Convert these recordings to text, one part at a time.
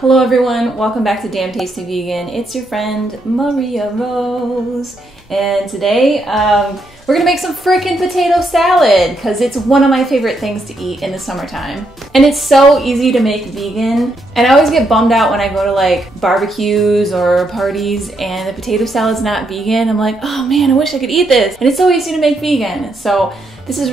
Hello everyone, welcome back to Damn Tasty Vegan. It's your friend Maria Rose. And today um, we're gonna make some freaking potato salad because it's one of my favorite things to eat in the summertime. And it's so easy to make vegan. And I always get bummed out when I go to like barbecues or parties and the potato salad's not vegan. I'm like, oh man, I wish I could eat this. And it's so easy to make vegan. So this is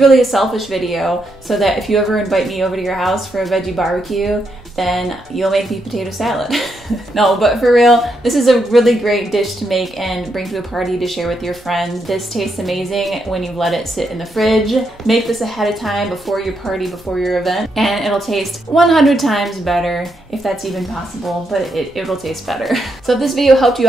really a selfish video so that if you ever invite me over to your house for a veggie barbecue, then you'll make me potato salad. no, but for real, this is a really great dish to make and bring to a party to share with your friends. This tastes amazing when you let it sit in the fridge. Make this ahead of time before your party, before your event, and it'll taste 100 times better if that's even possible, but it, it will taste better. so if this video helped you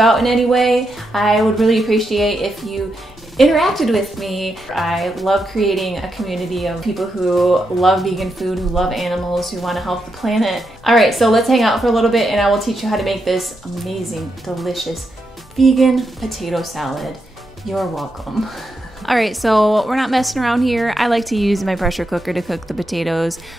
out in any way, I would really appreciate if you interacted with me. I love creating a community of people who love vegan food, who love animals, who want to help the planet. All right, so let's hang out for a little bit and I will teach you how to make this amazing, delicious vegan potato salad. You're welcome. All right, so we're not messing around here. I like to use my pressure cooker to cook the potatoes.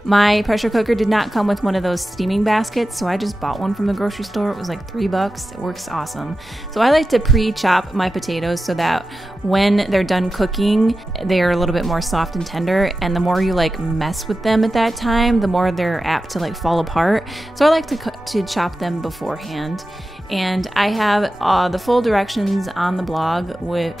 My pressure cooker did not come with one of those steaming baskets, so I just bought one from the grocery store. It was like three bucks. It works awesome. So I like to pre-chop my potatoes so that when they're done cooking, they're a little bit more soft and tender. And the more you like mess with them at that time, the more they're apt to like fall apart. So I like to, to chop them beforehand and I have uh, the full directions on the blog. With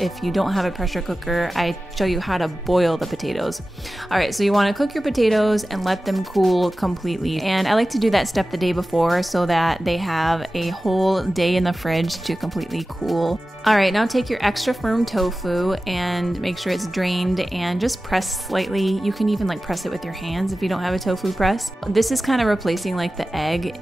if you don't have a pressure cooker, I show you how to boil the potatoes. All right, so you want to cook your potatoes and let them cool completely. And I like to do that step the day before so that they have a whole day in the fridge to completely cool. All right, now take your extra firm tofu and make sure it's drained and just press slightly. You can even like press it with your hands if you don't have a tofu press. This is kind of replacing like the egg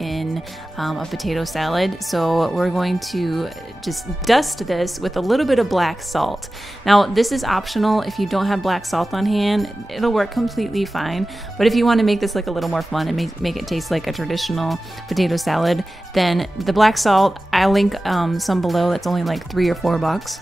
in um, a potato salad. So we're going to just dust this with a little bit of black salt. Now this is optional if you don't have black salt on hand, it'll work completely fine. But if you want to make this like a little more fun and make, make it taste like a traditional potato salad, then the black salt, I'll link um, some below that's only like three or four bucks.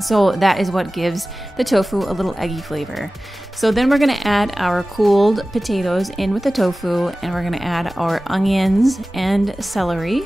So that is what gives the tofu a little eggy flavor. So then we're gonna add our cooled potatoes in with the tofu and we're gonna add our onions and celery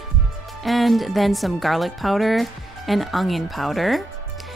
and then some garlic powder and onion powder.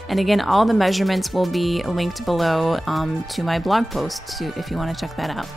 And again, all the measurements will be linked below um, to my blog post to, if you wanna check that out.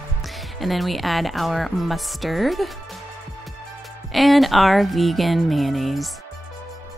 And then we add our mustard and our vegan mayonnaise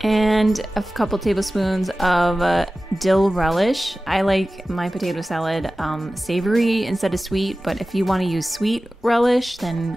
and a couple tablespoons of uh, dill relish. I like my potato salad um, savory instead of sweet, but if you want to use sweet relish, then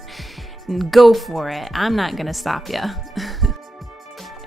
go for it. I'm not gonna stop you.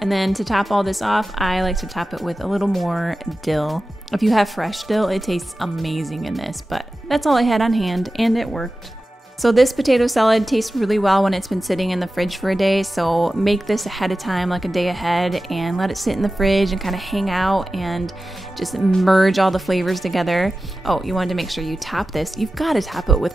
and then to top all this off, I like to top it with a little more dill. If you have fresh dill, it tastes amazing in this, but that's all I had on hand and it worked. So this potato salad tastes really well when it's been sitting in the fridge for a day. So make this ahead of time, like a day ahead, and let it sit in the fridge and kind of hang out and just merge all the flavors together. Oh, you wanted to make sure you top this. You've got to top it with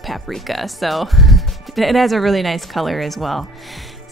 paprika. So it has a really nice color as well.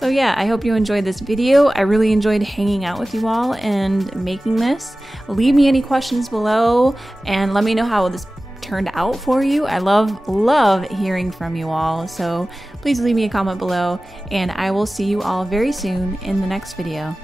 So yeah, I hope you enjoyed this video. I really enjoyed hanging out with you all and making this. Leave me any questions below and let me know how this turned out for you. I love, love hearing from you all. So please leave me a comment below, and I will see you all very soon in the next video.